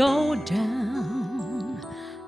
go down,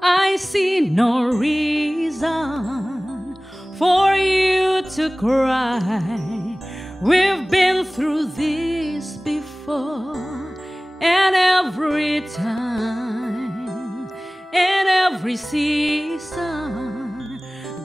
I see no reason for you to cry. We've been through this before, and every time, and every season,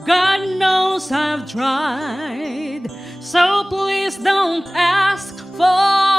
God knows I've tried. So please don't ask for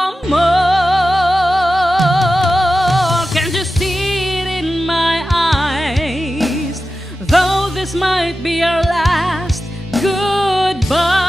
this might be our last goodbye.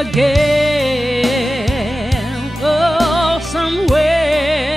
Again. Oh, somewhere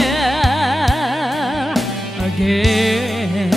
again.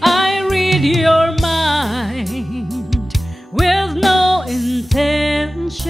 I read your mind with no intentions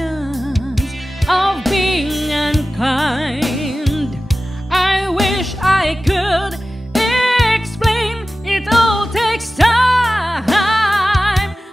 of being unkind. I wish I could explain. It all takes time,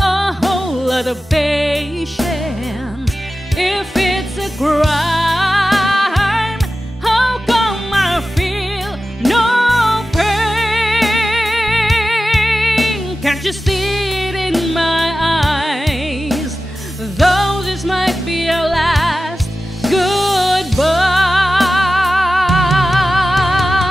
a whole lot of patience. If it's a crime,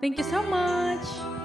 Thank you so much.